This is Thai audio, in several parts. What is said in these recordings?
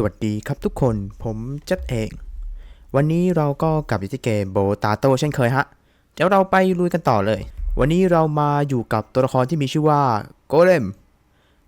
สวัสดีครับทุกคนผมจัดเอง วันนี้เราก็กลับอยู่ที่เกมโบตาโตเช่นเคยฮะ เดี๋ยวเราไปลุยกันต่อเลย วันนี้เรามาอยู่กับตัวละครที่มีชื่อว่าโกเลม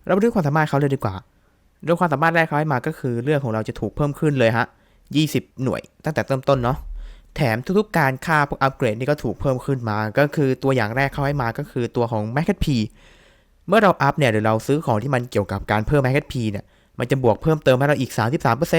เราไปดูความสามารถเขาเลยดีกว่าโดยความสามารถแรกเขาให้มาก็คือเรื่องของเราจะถูกเพิ่มขึ้นเลยฮะ 20 หน่วยตั้งแต่เริ่มต้นเนาะแถมทุกๆการค่าพวกอัปเกรดนี่ก็ถูกเพิ่มขึ้นมา ก็คือตัวอย่างแรกเขาให้มาก็คือตัวของ m a c p เมื่อเราอัพเนี่ยหรือเราซื้อของที่มันเกี่ยวกับการเพิ่ม m a c p เนี่ย มันจะบวกเพิ่มเติมให้เราอีก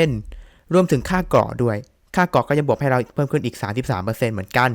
33%รวมถึงค่าเกาะด้วย ค่าเกาะก็จะบวกให้เราเพิ่มขึ้นอีก 33%เหมือนกัน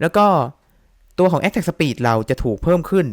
แล้วก็ตัวของ Attack Speed เราจะถูกเพิ่มขึ้น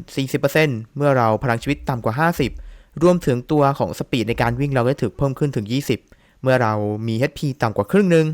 40%เมื่อเราพลังชีวิตต่ำกว่า 50 รวมถึงตัวของสปีดในการวิ่งเราก็ถูกเพิ่มขึ้นถึง 20 เมื่อเรามี HP ต่ำกว่าครึ่งหนึ่ง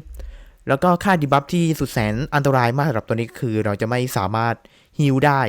แล้วก็ค่าดีบัฟที่สุดแสนอันตรายมากสำหรับตัวนี้คือ เราจะไม่สามารถฮิลได้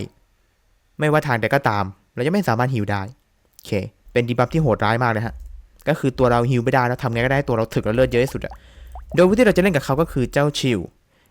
ไม่ว่าทางใดก็ตาม เราจะไม่สามารถฮิลได้โอเค เป็นดีบัฟที่โหดร้ายมากเลยฮะ ก็คือตัวเราฮิลไม่ได้แล้วทำไงก็ได้ตัวเราถึกแล้วเลือดเยอะที่สุดอะโดยวิธีเราจะเล่นกับเขาก็คือเจ้าชิล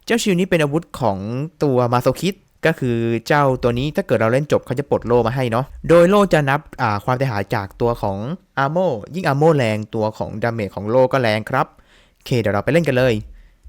เจ้าชิลนี้เป็นอาวุธของตัวมาโซคิดก็คือเจ้าตัวนี้ถ้าเกิดเราเล่นจบเขาจะปลดโล่มาให้เนาะ โดยโล่จะนับอ่าความเสียหายจากตัวของอาร์โมยิ่งอาร์โมแรงตัวของดาเมจของโล่ก็แรงครับโอเคเดี๋ยวเราไปเล่นกันเลย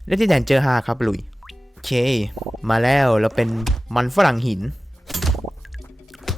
เล่นที่แดนเจอร์5ครับลุยโอเค มาแล้วเราเป็นมันฝรั่งหิน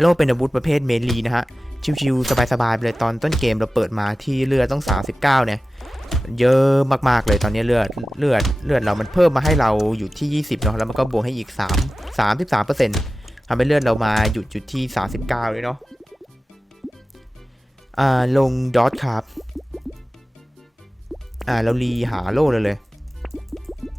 โล่เป็นอาวุธประเภทเมลีนะฮะ ชิวๆสบายๆไปเลยตอนต้นเกมเราเปิดมาที่เลือดต้อง 39 เนี่ย เยอะมากๆเลยตอนนี้เลือดเลือดเลือดเรามันเพิ่มมาให้เราอยู่ที่ 20เนาะแล้วมันก็บวกให้อีก 3 33เปอร์เซ็นต์ทำให้เลือดเรามาหยุดจุดที่ 39เลยเนาะอ่าลงดอทครับอ่าเรารีหาโล่เลยเลย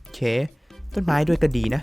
โอเค ต้นไม้ด้วยก็ดีนะ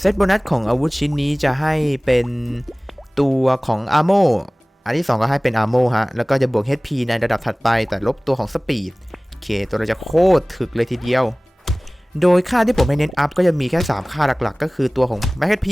เซตโบนัสของอาวุธชิ้นนี้จะให้เป็น ตัวของอาร์โมอันที่ 2 ก็ให้เป็นอาร์โมฮะ แล้วก็จะบวก HP ในระดับถัดไป แต่ลบตัวของสปีดโอเค ตัวเราจะโคตรถึกเลยทีเดียว โดยค่าที่ผมให้เน้นอัพก็จะมีแค่ 3 ค่าหลักๆ ก็คือตัวของ Max HP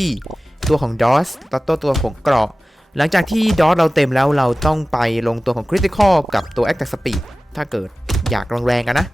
ตัวของ DOS แล้วตัวตัวของเกราะ หลังจากที่ DOS เราเต็มแล้วเราต้องไปลงตัวของ Critical กับตัว Attack Speed ถ้าเกิดอยากแรงๆกันนะ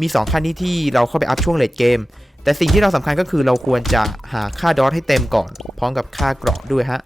มี 2 ค่านี้ที่เราเข้าไปอัพช่วงเลดเกม แต่สิ่งที่เราสำคัญก็คือเราควรจะหาค่าดอทให้เต็มก่อน พร้อมกับค่าเกราะด้วยฮะ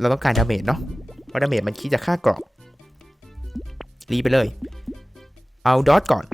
เราต้องการดาเมจเนาะเพราะดาเมจมันคิดจากค่าเกราะรีไปเลย เอาดอทก่อน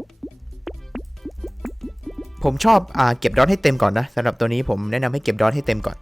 ผมชอบอ่าเก็บดอทให้เต็มก่อนนะสำหรับตัวนี้ผมแนะนำให้เก็บดอทให้เต็มก่อน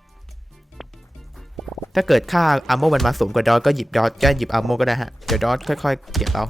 ถ้าเกิดค่าอาร์โมมันมาสูงกว่าดอทก็หยิบดอทก็หยิบอาร์โมก็ได้ฮะเดี๋ยวดอทค่อยๆ เก็บเอา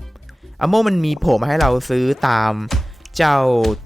อาร์โมมันมีโผล่มาให้เราซื้อตามเจ้า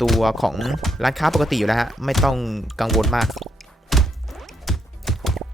ตัวของร้านค้าปกติอยู่แล้วฮะไม่ต้องกังวลมาก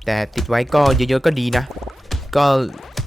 แต่ติดไว้ก็เยอะๆก็ดีนะ ก็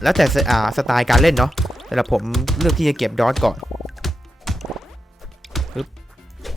แล้วแต่สอ่าสไตล์การเล่นเนาะแต่ละผมเลือกที่จะเก็บดอทก่อนปึ๊บ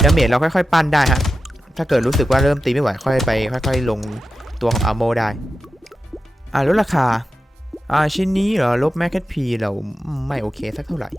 ดาเมจเราค่อยๆ ปั้นได้ฮะ ถ้าเกิดรู้สึกว่าเริ่มตีไม่ไหวค่อยไป ค่อยๆ ลงตัวของอาร์โมได้ อ่าลดราคา อ่าชิ้นนี้เหรอลบแมคแคทพีเราไม่โอเคสักเท่าไหร่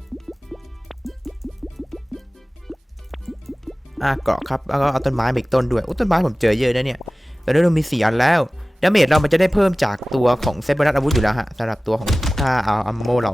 อ่าเกาะครับแล้วก็เอาต้นไม้อีกต้นด้วยอ้ต้นไม้ผมเจอเยอะนะเนี่ยตอนนี้เรามีสี่อันแล้ว ดาเมจเรามันจะได้เพิ่มจากตัวของเซตบนัสอาวุธอยู่แล้วฮะสำหรับตัวของค่าเอาอัมโมเรา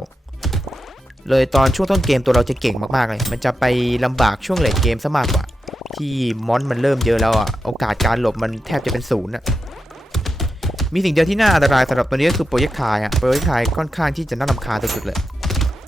เลยตอนช่วงต้นเกมตัวเราจะเก่งมากๆเลย มันจะไปลำบากช่วงเลทเกมซะมากกว่า ที่มอนมันเริ่มเยอะแล้วอะโอกาสการหลบมันแทบจะเป็นศูนย์อะมีสิ่งเดียวที่น่าอันตรายสำหรับตัวนี้ก็คือโปรเจกต์คายอะโปรเจกต์คายค่อนข้างที่จะน่ารำคาญสุดๆเลย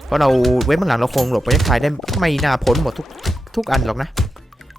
เพราะเราเว็บางหลังเราคงหลบโปรเจกต์คายได้ไม่น่าพ้นหมดทุกทุกอันหรอกนะ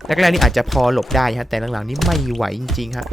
แรกๆนี่อาจจะพอหลบได้ฮะแต่หลังๆนี่ไม่ไหวจริงๆฮะ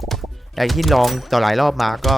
แต่ที่ลองต่อหลายรอบมาก็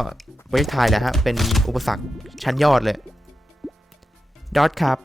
เจกต์ไทยแหละฮะ เป็นอุปสรรคชั้นยอดเลยดอทครับ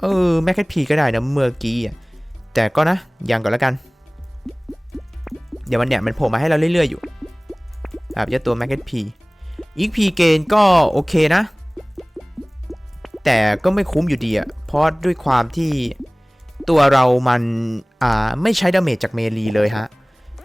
เออ แมคแคทพีก็ได้นะเมื่อกี้อะแต่ก็นะ ยังก่อนแล้วกัน เดี๋ยวมันเนี่ย มันโผล่มาให้เราเรื่อย ๆ อยู่แบบเจ้าตัวแมคแคทพีอีกพีเกนก็โอเคนะ แต่ก็ไม่คุ้มอยู่ดีอะ เพราะด้วยความที่ตัวเรามัน อ่า ไม่ใช้ดาเมจจากเมลีเลยฮะ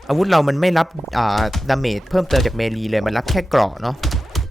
อาวุธเรามันไม่รับอ่าดาเมจเพิ่มเติมจากเมลีเลยมันรับแค่เกราะเนาะ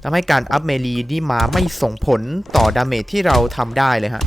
ทำให้การอัพเมลีนี่มาไม่ส่งผลต่อดาเมจที่เราทำได้เลยฮะ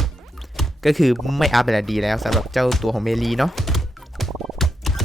ก็คือไม่อัพแต่ดีแล้วสำหรับเจ้าตัวของเมลีเนาะ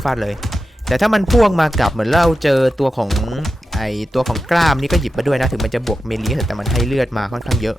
ฟาดเลย แต่ถ้ามันพ่วงมากับเหมือนเราเจอตัวของไอตัวของกล้ามนี่ก็หยิบมาด้วยนะ ถึงมันจะบวกเมลีแต่มันให้เลือดมาค่อนข้างเยอะ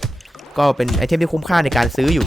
ก็เป็นไอเทมที่คุ้มค่าในการซื้ออยู่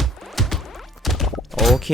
โอเค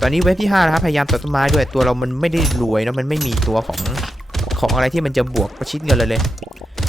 ตอนนี้เว็บที่5นะครับพยายามตัดต้นไม้ด้วยตัวเรามันไม่ได้รวยเนอะมันไม่มีตัวของของอะไรที่มันจะบวกประชิดเงินเลยเลย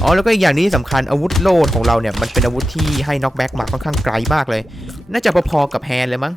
อ๋อแล้วก็อีกอย่างนี้สำคัญอาวุธโล่ของเราเนี่ยมันเป็นอาวุธที่ให้น็อกแบ็กมาค่อนข้างไกลมากเลย น่าจะพอๆกับแฮนด์เลยมั้ง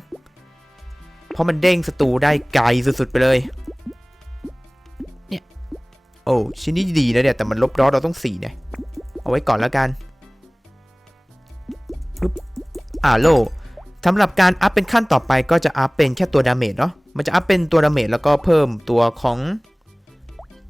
เพราะมันเด้งศัตรูได้ไกลสุดๆไปเลยเนี่ยโอ้ชิ้นนี้ดีนะเนี่ยแต่มันลบดอสเราต้องสี่เนี่ยเอาไว้ก่อนแล้วกันปึ๊บอ่าโล สำหรับการอัพเป็นขั้นต่อไปก็จะอัพเป็นแค่ตัวดาเมจเนาะ มันจะอัพเป็นตัวดาเมจแล้วก็เพิ่มตัวของ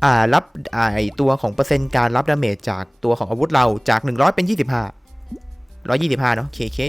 อ่ารับอ่าไอตัวของเปอร์เซ็นต์การรับดาเมจจากตัวของอาวุธเราจาก 100 เป็น 25 125 เนาะเคเค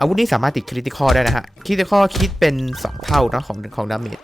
อาวุธนี้สามารถติดคริติคอได้นะฮะ คริติคอคิดเป็น 2 เท่าเนาะของของดาเมจ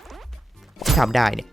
ที่ทำได้เนี่ย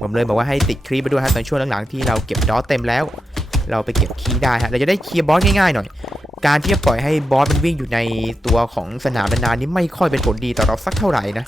ผมเลยบอกว่าให้ติดครีปไปด้วยฮะตอนช่วงหลังๆที่เราเก็บดอเต็มแล้ว เราไปเก็บคีย์ได้ฮะเราจะได้เคลียร์บอสง่ายๆหน่อย การที่จะปล่อยให้บอสมันวิ่งอยู่ในตัวของสนามนานๆนี้ไม่ค่อยเป็นผลดีต่อเราสักเท่าไหร่นะ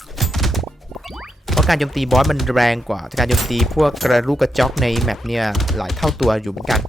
เพราะการโจมตีบอสมันแรงกว่าการโจมตีพวกกระลูกกระจอกในแมปเนี่ยหลายเท่าตัวอยู่เหมือนกัน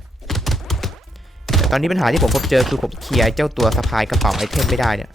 แต่ตอนนี้ปัญหาที่ผมพบเจอคือผมเคลียร์เจ้าตัวสะพายกระเป๋าไอเทมไม่ได้เนี่ย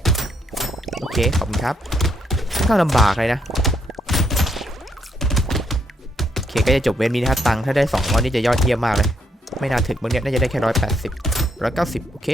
โอเคขอบคุณครับค่อนข้างลำบากเลยนะโอเคก็จะจบเวรนี้นะครับตังค์ถ้าได้2ร้อยนี่จะยอดเยี่ยมมากเลย ไม่น่าถึงบางเนี่ยน่าจะได้แค่ร้อยแปดสิบร้อยเก้าสิบโอเค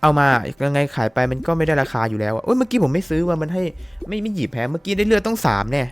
เอามายังไงขายไปมันก็ไม่ได้ราคาอยู่แล้วอะเอ้ยเมื่อกี้ผมไม่ซื้อว่ามันให้ไม่ไม่หยิบแพ้เมื่อกี้ได้เลือดต้องสามแน่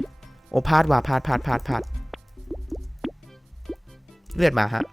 โอพาดว่าพาดพาดพาดพาดเลือดมาฮะ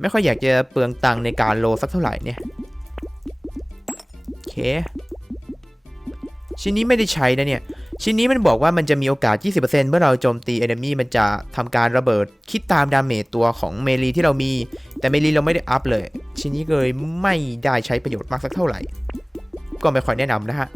ไม่ค่อยอยากจะเปลืองตังในการโลสักเท่าไหร่เนี่ยโอเคชิ้นนี้ไม่ได้ใช้นะเนี่ย ชิ้นนี้มันบอกว่ามันจะมีโอกาส 20%เมื่อเราโจมตี enemy มันจะทำการระเบิด คิดตามดาเมจตัวของเมลีที่เรามี แต่เมลีเราไม่ได้อัพเลย ชิ้นนี้เลยไม่ได้ใช้ประโยชน์มากสักเท่าไหร่ ก็ไม่ค่อยแนะนำนะฮะ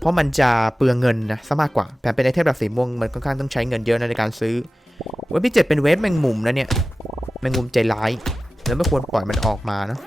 เพราะมันจะเปลืองเงินนะซะมากกว่าแถมเป็นไอเทมแบบสีม่วงมันค่อนข้างต้องใช้เงินเยอะในการซื้อ เว็บที่เจ็ดเป็นเวฟแมงมุมนะเนี่ย แมงมุมใจร้าย แล้วไม่ควรปล่อยมันออกมาเนอะ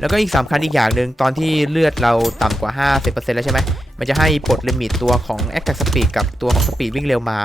แล้วก็อีกสำคัญอีกอย่างหนึ่งตอนที่เลือดเราต่ำกว่า 50%แล้วใช่ไหมมันจะให้ปลดลิมิตตัวของ Attack Speed กับตัวของ Speed วิ่งเร็วมา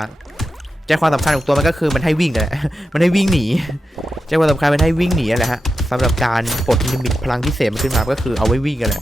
ใจความสำคัญของตัวมันก็คือมันให้วิ่งกันแหละมันให้วิ่งหนีใจความสำคัญมันให้วิ่งหนีนั่แหละฮะสำหรับการปลดลิมิตพลังพิเศษมันขึ้นมาก็คือเอาไว้วิ่งกันแหละ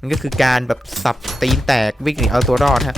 มันก็คือการแบบสับตีนแตกวิ่งหนีเอาตัวรอดฮะ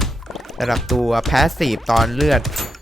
ระดับตัว Passive ตอนเลือด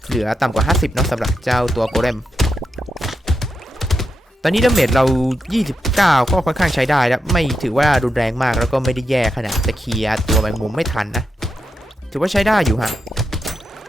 เหลือต่ำกว่า 50เนาะสำหรับเจ้าตัวโกเลม ตอนนี้ดาเมจเรา 29 ก็ค่อนข้างใช้ได้แล้ว ไม่ถือว่ารุนแรงมากแล้วก็ไม่ได้แย่ขนาดจะเคลียร์ตัวแมงมุมไม่ทันนะ ถือว่าใช้ได้อยู่ฮะ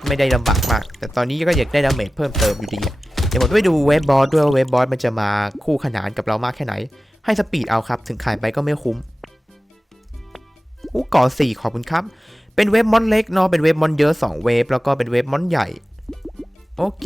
ไม่ได้ลำบากมาก แต่ตอนนี้ก็อยากได้ดาเมจเพิ่มเติมอยู่ดี เดี๋ยวผมไปดูเวฟบอสด้วยว่าเวฟบอสมันจะมาคู่ขนานกับเรามากแค่ไหน ให้สปีดเอาครับ ถึงขายไปก็ไม่คุ้มอู้ก่อสี่ขอบคุณครับ เป็นเวฟมอนเล็กเนาะ เป็นเวฟมอนเยอะ 2 เวฟแล้วก็เป็นเวฟมอนใหญ่ โอเค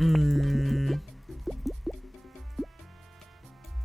อืม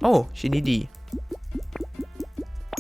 โอ้ชิ้นนี้ดี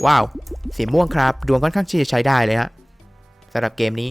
ว้าว สีม่วงครับ ดวงค่อนข้างที่จะใช้ได้เลยฮะสำหรับเกมนี้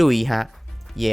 ลุยฮะ เย่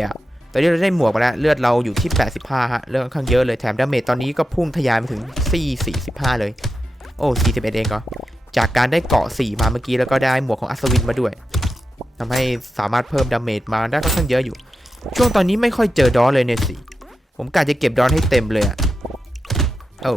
ตอนนี้เราได้หมวกมาแล้ว เลือดเราอยู่ที่ 85 ฮะ เลือดค่อนข้างเยอะเลย แถมดาเมจตอนนี้ก็พุ่งทะยานไปถึง 4 45 เลย โอ้ 41 เองก็จากการได้เกาะ 4 มาเมื่อกี้แล้วก็ได้หมวกของอัศวินมาด้วยทำให้สามารถเพิ่มดาเมจมาได้ค่อนข้างเยอะอยู่ ช่วงตอนนี้ไม่ค่อยเจอดอสเลยเนี่ยสิ ผมกะจะเก็บดอสให้เต็มเลยอะโอ้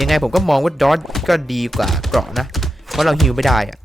ยังไงผมก็มองว่าดอสก็ดีกว่าเกราะนะ เพราะเราฮิวไม่ได้อะ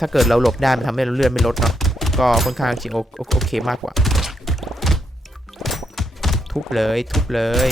ถ้าเกิดเราหลบได้มันทำให้เราเลื่อดไม่ลดเนาะก็ค่อนข้างจริงโอโอโอเคมากกว่า ทุบเลยทุบเลย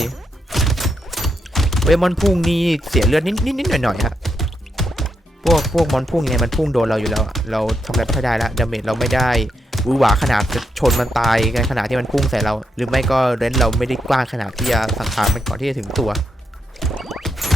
เวมอนพุ่งนี่เสียเลือดนิดนิดหน่อยหน่อยๆฮะพวกพวกมอนพุ่งยังไงมันพุ่งโดนเราอยู่แล้ว เราทำอะไรไม่ได้ละดาเมจเราไม่ได้ วือหวาขนาดจะชนมันตายในขนาดที่มันพุ่งใส่เรา หรือไม่ก็เรนเราไม่ได้กว้างขนาดที่จะสังหารมันก่อนที่จะถึงตัว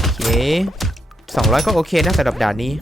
โอเคสองร้อยก็โอเคนะสำหรับด่านนี้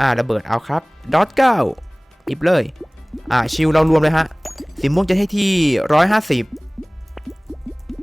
อ่าระเบิดเอาครับดอทเก้าอิบเลย อ่าชิลเรารวมเลยฮะสีม่วงจะให้ที่ร้อยห้าสิบ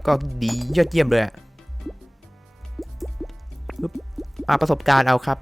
ก็ดียอดเยี่ยมเลยอะปึ๊บอ่าประสบการณ์เอาครับ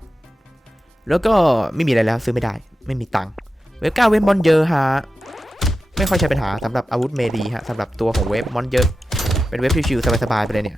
แล้วก็ไม่มีอะไรแล้วซื้อไม่ได้ ไม่มีตังค์เวฟเก้าเวฟมอนเยอะฮะ ไม่ค่อยใช่ปัญหาสำหรับอาวุธเมดีฮะสำหรับตัวของเวฟมอนเยอะ เป็นเวฟชิวๆสบายๆไปเลยเนี่ย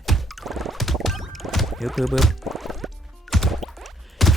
ปึ๊บปึ๊บปึ๊บ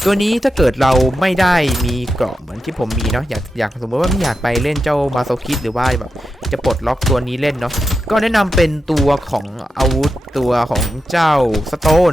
ตัวนี้ถ้าเกิดเราไม่ได้มีเกราะเหมือนที่ผมมีเนาะอยากอยากสมมติว่าไม่อยากไปเล่นเจ้ามาโซคิดหรือว่าแบบจะปลดล็อกตัวนี้เล่นเนาะก็แนะนำเป็นตัวของอาวุธตัวของเจ้าสโตน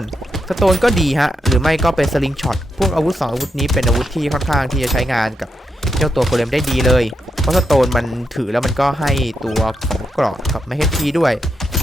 สโตนก็ดีฮะหรือไม่ก็เป็นสลิงช็อตพวกอาวุธสองอาวุธนี้เป็นอาวุธที่ค่อนข้างที่จะใช้งานกับเจ้าตัวโกเลมได้ดีเลย เพราะสโตนมันถือแล้วมันก็ให้ตัวของเกรอบกับไม่เฮทีด้วย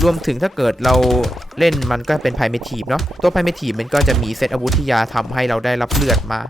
รวมถึงถ้าเกิดเราเล่นมันก็เป็นไพเมทีฟเนาะตัวไพเมทีฟมันก็จะมีเซตอาวุธที่ยาทำให้เราได้รับเลือดมา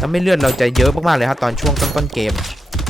ทำให้เลือดเราจะเยอะมากๆเลยครับตอนช่วงต้นๆเกม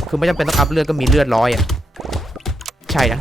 คือไม่จำเป็นต้องอัพเลือดก็มีเลือดร้อยอะใช่นะ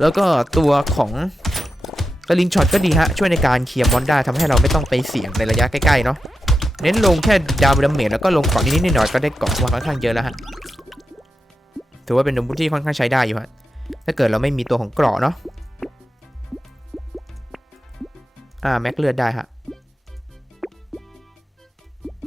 แล้วก็ตัวของสลิงช็อตก็ดีฮะช่วยในการเคลียร์มอนได้ทำให้เราไม่ต้องไปเสี่ยงในระยะใกล้ๆเนาะเน้นลงแค่ดาวดาเมจแล้วก็ลงเกาะนิดๆหน่อยๆก็ได้เกาะมาค่อนข้างเยอะแล้วฮะถือว่าเป็นอาวุธที่ค่อนข้างใช้ได้อยู่ฮะ ถ้าเกิดเราไม่มีตัวของเกราะเนาะอ่าแม็กเลือดได้ฮะ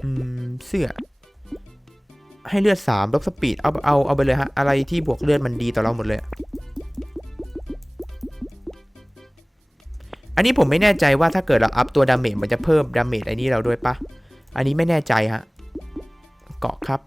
อืมเสื้อ ให้เลือด3ลบสปีดเอาเอาเอาไปเลยฮะ อะไรที่บวกเลือดมันดีต่อเราหมดเลย อันนี้ผมไม่แน่ใจว่าถ้าเกิดเราอัพตัวดาเมจมันจะเพิ่มดาเมจไอ้นี้เราด้วยปะอันนี้ไม่แน่ใจฮะเกาะครับ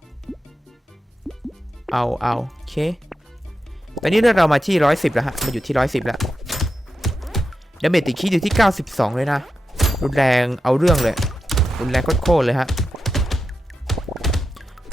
เอาเอาโอเค ตอนนี้เลือดเรามาที่110แล้วฮะ มาอยู่ที่110แล้วดาเมจติดคีอยู่ที่92เลยนะ รุนแรงเอาเรื่องเลย รุนแรงโคตรเลยฮะ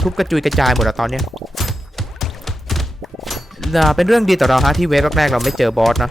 ทุบกระจุยกระจายหมดแล้วตอนเนี้ยอ่าเป็นเรื่องดีต่อเราฮะที่เวฟแรกๆเราไม่เจอบอสนะ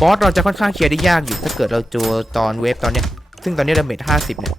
บอสเราจะค่อนข้างเคลียร์ได้ยากอยู่ถ้าเกิดเราเจอตอนเวฟตอนเนี้ยซึ่งตอนนี้ดาเมจ50เนี่ย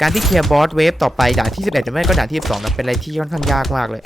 การที่เคลียร์บอสเวฟต่อไปด่านที่ 11จะไม่ก็ด่านที่12นะเป็นอะไรที่ค่อนข้างยากมากเลย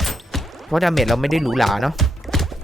เพราะดาเมจเราไม่ได้หรูหราเนาะ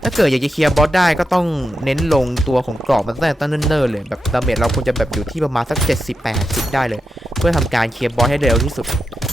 ถ้าเกิดอยากจะเคลียร์บอสได้ก็ต้องเน้นลงตัวของกรอบมันตั้งแต่ต้นเนิ่นๆเลยแบบดาเมจเราควรจะแบบอยู่ที่ประมาณสัก 70 80 ได้เลย เพื่อทำการเคลียร์บอสให้เร็วที่สุด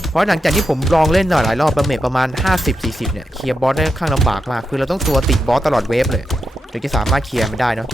เพราะหลังจากที่ผมลองเล่นหลายรอบดาเมจประมาณ 50 40 เนี่ยเคลียร์บอสได้ค่อนข้างลำบากมากคือเราต้องตัวติดบอสตลอดเวฟเลยถึงจะสามารถเคลียร์มันได้เนาะ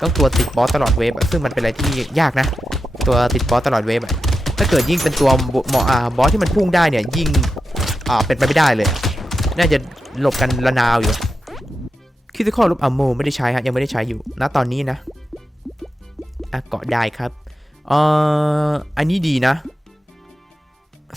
ต้องตัวติดบอสตลอดเวฟซึ่งมันเป็นอะไรที่ยากนะ ตัวติดบอสตลอดเวฟถ้าเกิดยิ่งเป็นตัวเหมาะอ่าบอสที่มันพุ่งได้เนี่ยยิ่งอ่าเป็นไปไม่ได้เลย น่าจะหลบกันระนาวอยู่ คิดข้อลบอัมโมไม่ได้ใช้ฮะยังไม่ได้ใช้อยู่ณตอนนี้นะอะเกาะได้ครับเอ่ออันนี้ดีนะ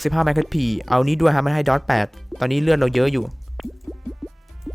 15ไมค์พีเอานี้ด้วยฮะมันให้ดอท8ตอนนี้เลือดเราเยอะอยู่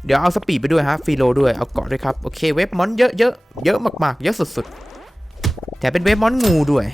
เดี๋ยวเอาสปีดไปด้วยฮะฟีโลด้วยเอาเกาะด้วยครับโอเคเวฟมอนเยอะเยอะเยอะมากๆเยอะสุดๆแต่เป็นเวฟมอนงูด้วย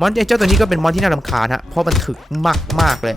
มอนไอเจ้าตัวนี้ก็เป็นมอนที่น่ารำคาญฮะเพราะมันถึกมากมากๆเลย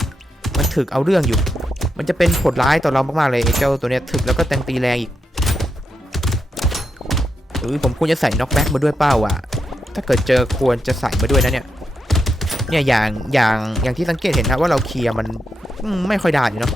มันถึกเอาเรื่องอยู่ มันจะเป็นผลร้ายต่อเรามากๆเลยไอเจ้าตัวเนี้ยถึกแล้วก็แตงตีแรงอีก เออผมควรจะใส่น็อกแบ็กมาด้วยเป้าอะ ถ้าเกิดเจอควรจะใส่มาด้วยนะเนี่ย เนี่ยอย่างอย่างอย่างที่สังเกตเห็นนะว่าเราเคลียร์มันไม่ค่อยได้เนาะ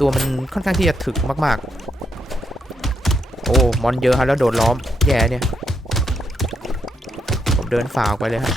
ตัวมันค่อนข้างที่จะถึกมากๆ โอ้ มอนเยอะครับแล้วโดนล้อม แย่เนี่ย ผมเดินฝ่าออกไปเลยฮะ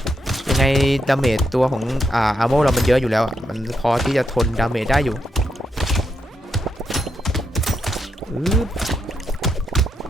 ยังไงดาเมจตัวของอ่าอาร์โมเรามันเยอะอยู่แล้วมันพอที่จะทนดาเมจได้อยู่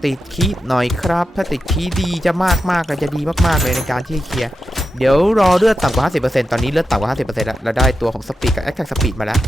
ติดคีย์หน่อยครับ ถ้าติดคีย์ดีจะมากมากเลยจะดีมากๆเลยในการที่เคลียร์เดี๋ยวรอเลือดต่ำกว่า 50%ตอนนี้เลือดต่ำกว่า 50%แล้วเราได้ตัวของสปีดกับแอคแท็กสปีดมาแล้ว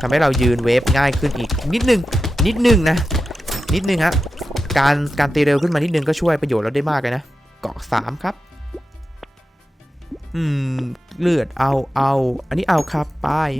ทำให้เรายืนเวฟง่ายขึ้นอีกนิดนึงนิดนึงนะ นิดนึงฮะการการตีเร็วขึ้นมานิดนึงก็ช่วยประโยชน์เราได้มากเลยนะเกาะ3ครับอืมเลือดเอาเอาอันนี้เอาครับป้าย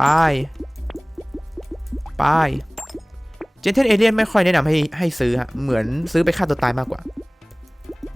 ป้ายป้าย เจนเทนเอเลียนไม่ค่อยแนะนำให้ให้ซื้อฮะเหมือนซื้อไปฆ่าตัวตายมากกว่า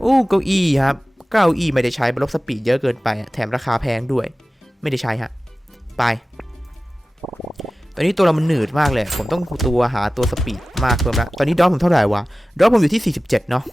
อู้เก้าอี้ครับเก้าอี้ไม่ได้ใช้บล็อกสปีดเยอะเกินไป แถมราคาแพงด้วย ไม่ได้ใช้ฮะไปตอนนี้ตัวเรามันหนืดมากเลย ผมต้องตัวหาตัวสปีดมากเพิ่มละตอนนี้ดอทผมเท่าไหร่วะ ดอทผมอยู่ที่ 47 เนาะ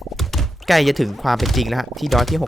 ใกล้จะถึงความเป็นจริงแล้วฮะ ที่ดอทที่ 60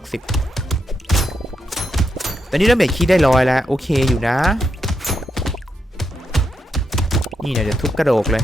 ตอนนี้เราเมจคีได้ร้อยแล้ว โอเคอยู่นะ นี่เนี่ยเดี๋ยวทุบกระโดกเลย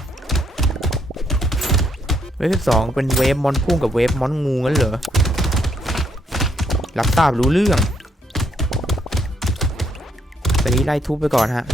เวฟสองเป็นเวฟมอนพุ่งกับเวฟมอนงูงั้นเหรอรับทราบรู้เรื่องตอนนี้ไล่ทุบไปก่อนฮะ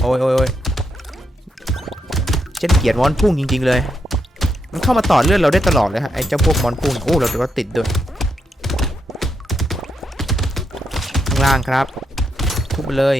โอ้ยโอ้ยโอ้ยฉันเกลียดมอนพุ่งจริง ๆ เลย มันเข้ามาต่อเลือดเราได้ตลอดเลยฮะไอ้เจ้าพวกมอนพุ่ง โอ้เราเราติดด้วยข้างล่างครับ ทุบไปเลย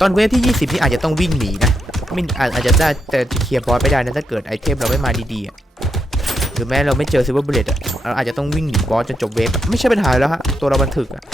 ตอนเวฟที่ 20 นี่อาจจะต้องวิ่งหนีนะ ไม่อาจอาจจะได้แต่จะเคลียร์บอสไม่ได้นะถ้าเกิดไอเทมเราไม่มาดีๆหรือแม้เราไม่เจอซิลเวอร์เบลดอะเราอาจจะต้องวิ่งหนีบอสจนจบเวฟไม่ใช่ปัญหาแล้วฮะตัวเราบันทึกอะ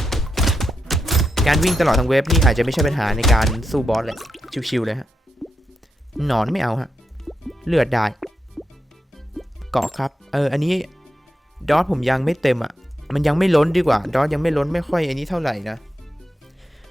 การวิ่งตลอดทั้งเวฟนี่อาจจะไม่ใช่ปัญหาในการสู้บอสเลยชิวๆเลยฮะหนอนไม่เอาฮะเลือดได้เกาะครับเอออันนี้ดอทผมยังไม่เต็มอะมันยังไม่ล้นดีกว่า ดอทยังไม่ล้นไม่ค่อยอันนี้เท่าไหร่นะ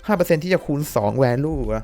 ห้าเปอร์เซ็นที่จะคูณสองแวลูอะอ่า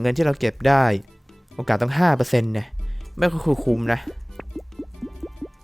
เงินที่เราเก็บได้ โอกาสต้องห้าเปอร์เซ็นต์เนี่ยไม่ก็คือคุ้มนะ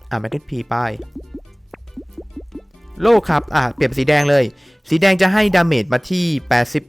อ่าแมกนตพีป้ายโลกครับ อ่าเปลี่ยนสีแดงเลย สีแดงจะให้ดาเมจมาที่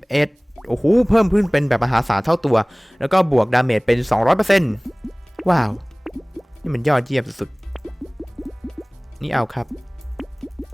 81 โอ้โห เพิ่มขึ้นเป็นแบบมหาศาลเท่าตัว แล้วก็บวกดาเมจเป็น 200%ว้าว นี่มันยอดเยี่ยมสุดๆ นี่เอาครับ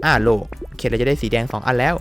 อ่าโลกโอเคเราจะได้สีแดง 2 อันแล้ว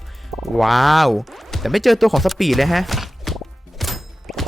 ว้าว แต่ไม่เจอตัวของสปีดเลยฮะ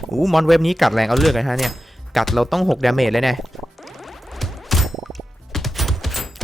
อู้มอนเวฟนี้กัดแรงเอาเรื่องกันฮะเนี่ย กัดเราต้อง6ดาเมจเลยแน่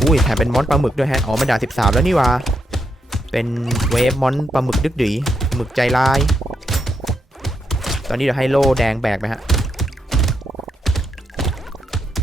อุ้ยแถมเป็นมอนปลาหมึกด้วยฮะ อ๋อมันด่า13 แล้วนี่วะเป็นเวฟมอนปลาหมึกดึกดีหมึกใจลาย ตอนนี้เดี๋ยวให้โล่แดงแบกไปฮะ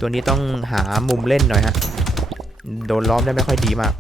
ตัวนี้ต้องหามุมเล่นหน่อยฮะ โดนล้อมได้ไม่ค่อยดีมาก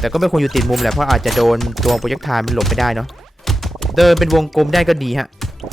แต่ก็ไม่ควรอยู่ติดมุมแหละเพราะอาจจะโดนตัวโปรเจกต์ไทม์มันหลบไม่ได้เนาะ เดินเป็นวงกลมได้ก็ดีฮะ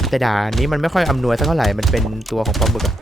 แต่ด่านนี้มันไม่ค่อยอำนวยสักเท่าไหร่มันเป็นตัวของปลาหมึกอะ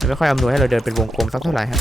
มันไม่ค่อยอำนวยให้เราเดินเป็นวงกลมสักเท่าไหร่ฮะ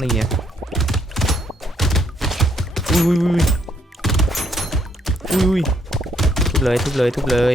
นี่ไงอุ้ยอุ้ยอุ้ยอุ้ยอุ้ยทุบเลยทุบเลยทุบเลย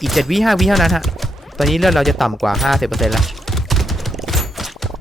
อีกเจ็ดวิห้าวิเท่านั้นฮะตอนนี้เลือดเราจะต่ำกว่าห้าสิบเปอร์เซ็นต์ล้ว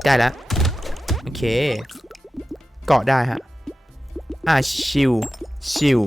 ได้แล้วโอเคเกาะได้ฮะ อ่าชิวชิว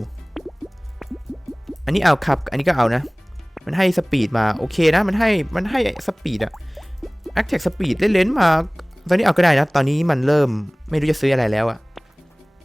อันนี้เอาครับ อันนี้ก็เอานะ มันให้สปีดมาโอเคนะ มันให้มันให้สปีดอะแอคแท็กสปีดเล่นๆมา ตอนนี้เอาก็ได้นะ ตอนนี้มันเริ่มไม่รู้จะซื้ออะไรแล้วอะ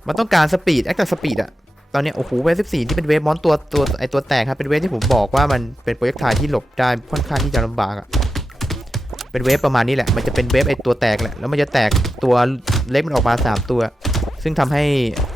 มันต้องการสปีดแอคแท็กสปีดอะตอนนี้โอ้โหเวฟสิบสี่ที่เป็นเวฟมอนตัวตัวไอตัวแตกครับ เป็นเวฟที่ผมบอกว่ามันเป็นโปรเจกต์ไทที่หลบได้ค่อนข้างที่จะลำบากอะเป็นเวฟประมาณนี้แหละ มันจะเป็นเวฟไอตัวแตกแหละ แล้วมันจะแตกตัวเล็กมันออกมาสามตัว ซึ่งทำให้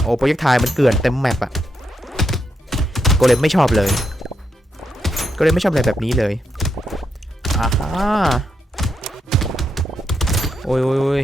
โอ้โปรเจกต์ไทมันเกลื่อนเต็มแมปอะโกเลมไม่ชอบเลยโกเลมไม่ชอบอะไรแบบนี้เลยอ่าฮะโอ้ยโอ้ยโอ้ย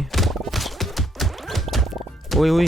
โอ้ยโอ้ย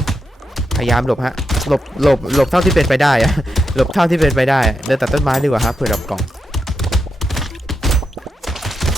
พยายามหลบฮะหลบหลบหลบเท่าที่เป็นไปได้อะหลบเท่าที่เป็นไปได้เดินตัดต้นไม้ดีกว่าครับเผื่อดับกล่อง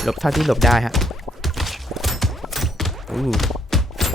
หลบเท่าที่หลบได้ฮะอู้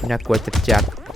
น่ากลัวจัดจัดๆ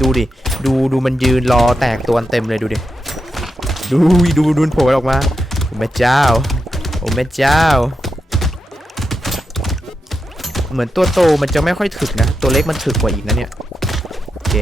ดูดิ ดูดูมันยืนรอแตกตัวเต็มเลยดูดิ ดูดูดูมันโผล่ออกมาโอ้แม่เจ้า โอ้แม่เจ้า เหมือนตัวโตมันจะไม่ค่อยถึกนะ ตัวเล็กมันถึกกว่าอีกนะเนี่ยโอเค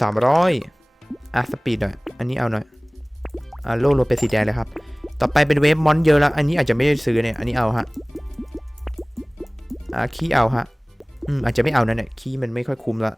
สามร้อยอะสปีดหน่อย อันนี้เอาหน่อยอะโลโลเป็นสีแดงเลยครับ ต่อไปเป็นเวฟมอนเยอะแล้ว อันนี้อาจจะไม่ได้ซื้อเนี่ย อันนี้เอาฮะอะคีย์เอาฮะ อืมอาจจะไม่เอานั่นแหละคีย์มันไม่ค่อยคุ้มละ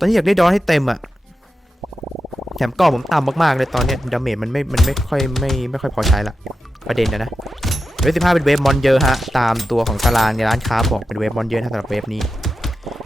ตอนนี้อยากได้ดอนให้เต็มอะแถมก่อผมต่ำมากๆเลยตอนเนี้ยดาเมจมันไม่มันไม่ค่อยไม่ไม่ค่อยพอใช้ละประเด็นนะนะเวฟสิบห้าเป็นเวฟมอนเยอะฮะ ตามตัวของตารางในร้านค้าบอกเป็นเวฟมอนเยอะนะสำหรับเวฟนี้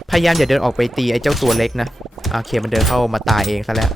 พยายามอย่าเดินออกไปตีไอ้เจ้าตัวเล็กนะโอเคมันเดินเข้ามาตายเองซะแล้ว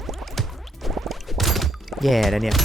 แย่แล้วเนี่ย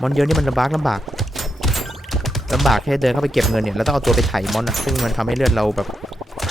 มอนเยอะนี่มันลำบากลำบากลำบากแค่เดินเข้าไปเก็บเงินเนี่ยเราต้องเอาตัวไปไถ่มอนอะซึ่งมันทำให้เลือดเราแบบ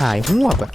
หายหวบอะ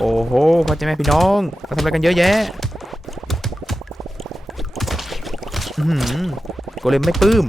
โอ้โหพ่อจ้าแม่พี่น้องมาทำอะไรกันเยอะแยะอือหือโกเลมไม่ปื้ม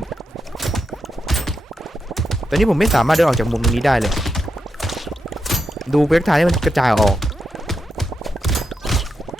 ตอนนี้ผมไม่สามารถเดินออกจากมุมตรงนี้ได้เลย ดูเวกทายให้มันกระจายออก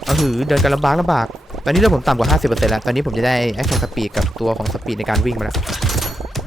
เอาหือเดินกันลำบากลำบาก ตอนนี้เรื่อผมต่ำกว่า 50%แล้ว ตอนนี้ผมจะได้แอคชั่นสปีดกับตัวของสปีดในการวิ่งมาแล้ว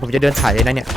ผมจะเดินถ่ายเลยนะเนี่ย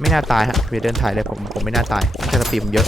ไม่น่าตายฮะผมจะเดินถ่ายเลยผมผมไม่น่าตาย สปีดผมเยอะ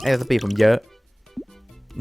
แอคชั่นสปีดผมเยอะ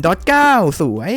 ดอทเก้าสวย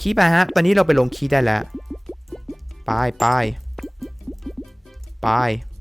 คีไปฮะ ตอนนี้เราไปลงคีได้แล้วไปไปไป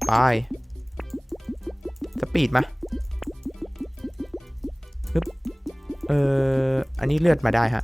ไปสปีดมาฮึบเอ่อ อันนี้เลือดมาได้ฮะ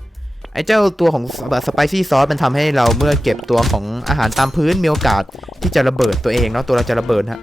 ไอ้เจ้าตัวของสไปซี่ซอสมันทำให้เราเมื่อเก็บตัวของอาหารตามพื้นมีโอกาสที่จะระเบิดตัวเองเนาะ ตัวเราจะระเบิดฮะ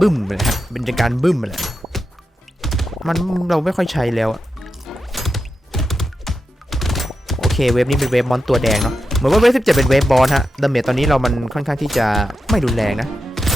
บึ้มเลยฮะเป็นการบึ้มเลยมันเราไม่ค่อยใช้แล้วอะโอเคเวฟนี้เป็นเวฟมอนตัวแดงเนาะเหมือนว่าเวฟ17เป็นเวฟบอลฮะดาเมจตอนนี้เรามันค่อนข้างที่จะไม่รุนแรงนะ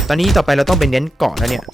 ตอนนี้ต่อไปเราต้องไปเน้นเกาะแล้วเนี่ย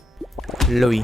ลุย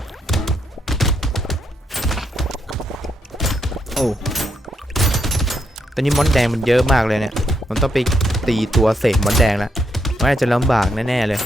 โอ้ตอนนี้มอนแดงมันเยอะมากเลยเนี่ยผมต้องไปตีตัวเสกมอนแดงแล้วมันอาจจะลำบากแน่ๆเลย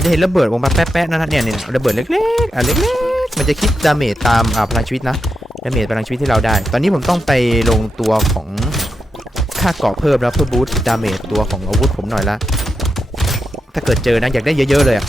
อาจจะเห็นระเบิดวงมาแป๊ะๆนะเนี่ยเนี่ยระเบิดเล็กๆอะเล็กๆมันจะคิดดาเมจตามอ่าพลังชีวิตนะดาเมจพลังชีวิตที่เราได้ ตอนนี้ผมต้องไปลงตัวของค่าเกาะเพิ่มแล้วเพื่อบูสต์ดาเมจตัวของอาวุธผมหน่อยละถ้าเกิดเจอนะอยากได้เยอะๆเลยอะ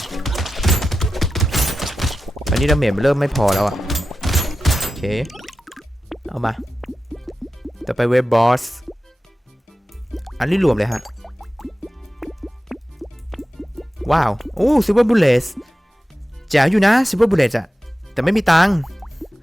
ตอนนี้ดาเมจมันเริ่มไม่พอแล้วอะโอเคเอามาต่อไปเวบบอสอันนี้รวมเลยฮะ ว้าว โอ้ซิลเวอร์บูเลสแจ๋วอยู่นะซิลเวอร์บูเลสอะแต่ไม่มีตังค์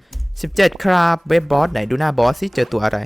17 ครับเว็บบอสไหนดูหน้าบอสสิเจอตัวอะไร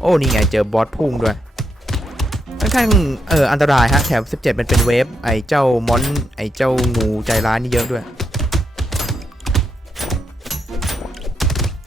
โอ้ นี่ไงเจอบอสพุ่งด้วยค่อนข้างเอออันตรายฮะแถม17 มันเป็นเวฟไอเจ้ามอนไอเจ้างูใจร้ายนี่เยอะด้วย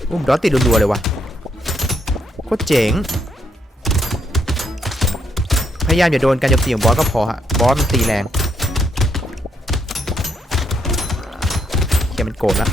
อุ้มดอสติดรัวๆเลยวะโคตรเจ๋งพยายามอย่าโดนการโจมตีของบอสก็พอฮะบอสมันตีแรง เขียมันโกรธแล้ว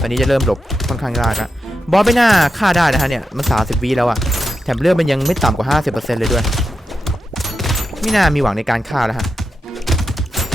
ตอนนี้จะเริ่มหลบค่อนข้างยากแล้วบอสไม่น่าฆ่าได้นะฮะเนี่ยมัน 30วิแล้วอะแถมเลือดมันยังไม่ต่ำกว่า 50%เลยด้วย ไม่น่ามีหวังในการฆ่าแล้วฮะ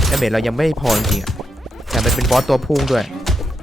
ดาเมจเรายังไม่พอจริงๆอะแถมมันเป็นบอสตัวพุ่งด้วย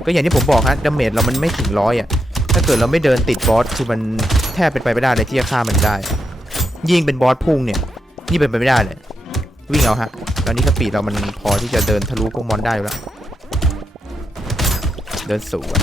ก็อย่างที่ผมบอกฮะดาเมจเรามันไม่ถึงร้อยอะถ้าเกิดเราไม่เดินติดบอสคือมันแทบเป็นไปไม่ได้เลยที่จะฆ่ามันได้ ยิ่งเป็นบอสพุ่งเนี่ย นี่เป็นไปไม่ได้เลย วิ่งเอาฮะตอนนี้สปีดเรามันพอที่จะเดินทะลุพวกมอนได้แล้ว เดินสวน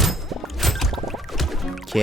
โอเค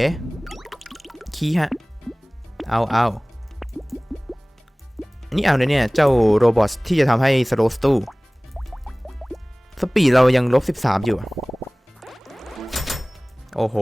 คีย์ฮะ เอาเอานี่เอาเนี่ย เจ้าโรบอทที่จะทำให้สโลสตู้สปีดเรายังลบ 13 อยู่ โอ้โห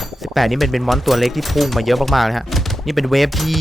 18 นี่เป็นเป็นมอนตัวเล็กที่พุ่งมาเยอะมากๆเลยฮะ นี่เป็นเวฟที่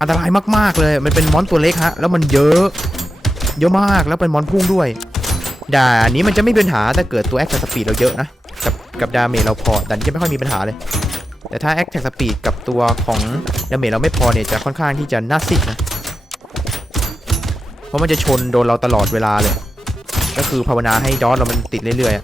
อันตรายมากๆเลย มันเป็นมอนตัวเล็กฮะ แล้วมันเยอะ เยอะมาก แล้วเป็นมอนพุ่งด้วย ด่านี้มันจะไม่มีปัญหาถ้าเกิดตัวแอคสปีดเราเยอะนะ กับดาเมจเราพอด่นี้จะไม่ค่อยมีปัญหาเลย แต่ถ้าแอคแท็กสปีดกับตัวของดาเมจเราไม่พอเนี่ยจะค่อนข้างที่จะน่าซิกนะเพราะมันจะชนโดนเราตลอดเวลาเลย ก็คือภาวนาให้ดอสเรามันติดเรื่อย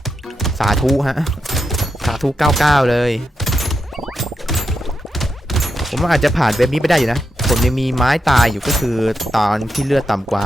ๆสาธุฮะสาธุ99 เลย ผมว่าอาจจะผ่านเว็บนี้ไปได้อยู่นะ ผมยังมีไม้ตายอยู่ก็คือตอนที่เลือดต่ำกว่า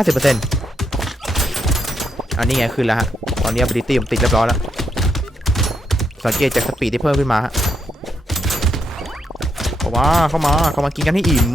50%อันนี้ไงขึ้นแล้วฮะ ตอนนี้ ability ผมติดเรียบร้อยแล้ว สังเกตจากสปีดที่เพิ่มขึ้นมาฮะเข้ามาเข้ามาเข้ามากินกันให้อิ่ม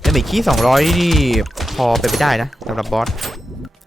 แต่เมคี200นี่พอไปนไปได้นะสำหรับบอส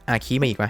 อะคีมาอีกไหม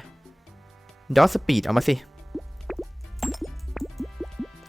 ดอสสปีดเอามาสิ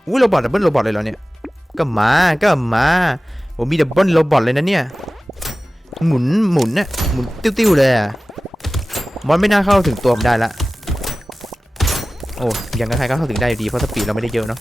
อุ้ยโรบอทดับเบิลโรบอทเลยเหรอเนี่ย ก็มา ก็มาผมมีดับเบิลโรบอทเลยนะเนี่ย หมุนหมุนน่ะหมุนติ้วๆเลยอะมอนไม่น่าเข้าถึงตัวผมได้ละ โอ้ยังไงใครก็เข้าถึงได้อยู่ดีเพราะสปีดเราไม่ได้เยอะเนาะ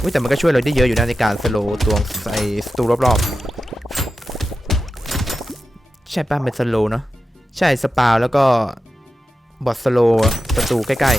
อุ้ยแต่มันก็ช่วยเราได้เยอะอยู่นะในการสโลว์ตัวไอ้สตูรอบๆใช่ป่ะเป็นสโลว์เนาะใช่สปาวแล้วก็บอทสโลว์ศัตรูใกล้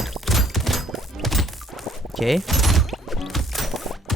ๆโอเค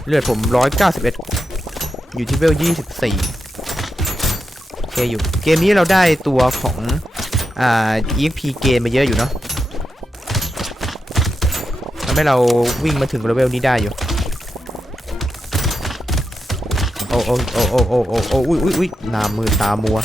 เลือดผม 191 อยู่ที่เวล 24โอเคอยู่เกมนี้เราได้ตัวของอ่า EXP เกมมาเยอะอยู่เนาะ ให้เราวิ่งมาถึงเลเวลนี้ได้อยู่ โอ้โอ้โอ้โอ้โอ้โอ้โอ้อุ้ยอุ้ยอุ้ยหน้ามือตามัว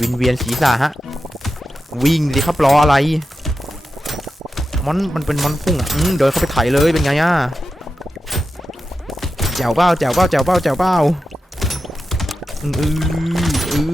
วินเวียนศีรษะฮะ วิ่งดิครับรออะไร มอนมันเป็นมอนพุ่งอะอืมเดินเข้าไปไถเลยเป็นไงอะแจวเป้าแจวเป้าแจวเป้าแจวเป้าอืออื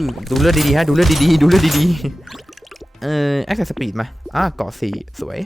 อดูเลือดดีๆฮะดูเลือดดีๆดูเลือดดีๆเอ่อแอคเซสปีดมาอะเกาะสี่สวย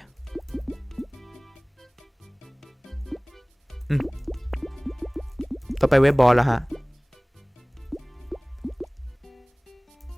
ต่อไปเว็บบอลแล้วฮะ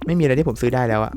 ไม่มีอะไรที่ผมซื้อได้แล้วอะ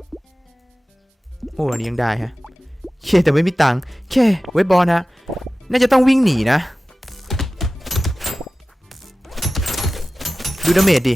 โอ้อันนี้ยังได้ฮะเคแต่ไม่มีตังค์เคเว็บบอลฮะน่าจะต้องวิ่งหนีนะ ดูดาเมจดิ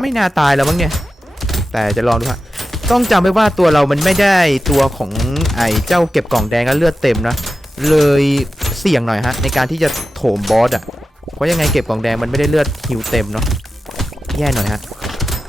ไม่น่าตายแล้วมั้งเนี่ย แต่จะลองดูฮะ ต้องจำไว้ว่าตัวเรามันไม่ได้ตัวของไอ้เจ้าเก็บกล่องแดงแล้วเลือดเต็มนะ เลยเสี่ยงหน่อยฮะ ในการที่จะโถมบอสอะ เพราะยังไงเก็บกล่องแดงมันไม่ได้เลือดฮิวเต็มเนาะแย่หน่อยฮะ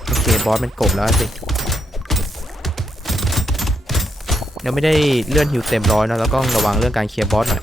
โอเคบอสมันกบแล้วสิเราไม่ได้เลื่อนฮิวเต็มร้อยนะแล้วก็ระวังเรื่องการเคลียร์บอสหน่อย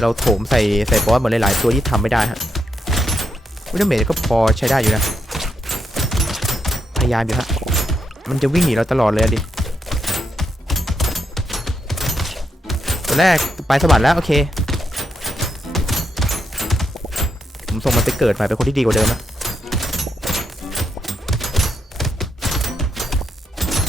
เราโถมใส่ใส่บอสเหมือนหลายๆตัวที่ทำไม่ได้ฮะวินาเมจก็พอใช้ได้อยู่นะ พยายามอยู่ฮะ มันจะวิ่งหนีเราตลอดเลยดิ แรกไปสวรรค์แล้วโอเค ผมส่งมันไปเกิดใหม่เป็นคนที่ดีกว่าเดิมนะ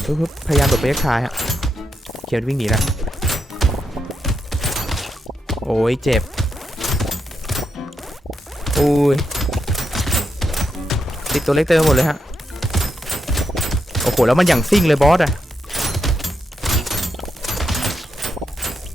ปึ๊บพยายามหลบไปยักชายฮะเคียววิ่งหนีนะโอ้ยเจ็บโอ้ยติดตัวเล็กเติมหมดเลยฮะโอ้โหแล้วมันอย่างซิ่งเลยบอสอะ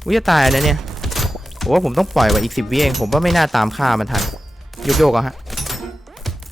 วิจะตายนะเนี่ยผมว่าผมต้องปล่อยไว้อีกสิบวิเองผมว่าไม่น่าตามฆ่ามันทันโยกโยกอะฮะ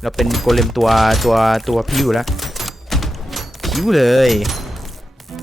เราเป็นโกเลมตัวตัวตัวพิวแล้วพิวเลย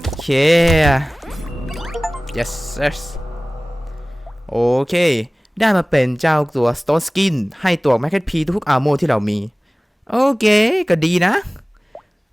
โอเค yes yes โอเค ได้มาเป็นเจ้าตัว Stone Skin ให้ตัว m a c ค p ทุกๆ Armor ที่เรามี โอเค ก็ดีนะ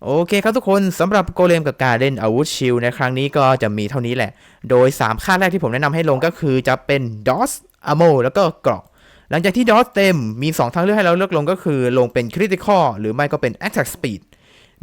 โอเคครับทุกคนสำหรับโกเลมกับการเล่นอาวุธชิลในครั้งนี้ก็จะมีเท่านี้แหละ โดย 3 ค่าแรกที่ผมแนะนำให้ลงก็คือจะเป็น DOS Armor แล้วก็เกราะหลังจากที่ DOS เต็มมี 2 ทางเลือกให้เราเลือกลงก็คือลงเป็น Critical หรือไม่ก็เป็น Attack Speed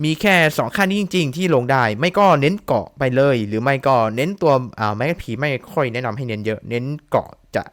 มีแค่ 2 ค่านี้จริง ๆ ที่ลงได้ ไม่ก็เน้นเกาะไปเลย หรือไม่ก็เน้นตัวอ่าแมกผีไม่ค่อยแนะนำให้เน้นเยอะ เน้นเกาะจะ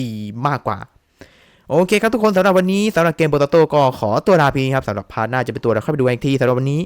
ดีมากกว่า โอเคครับทุกคนสำหรับวันนี้สำหรับเกมโปรโตโตก็ขอตัวลาไปครับสำหรับพาร์ทหน้าจะเป็นตัวเราเข้าไปดูอีกทีสำหรับวันนี้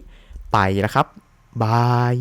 ไปแล้วครับบาย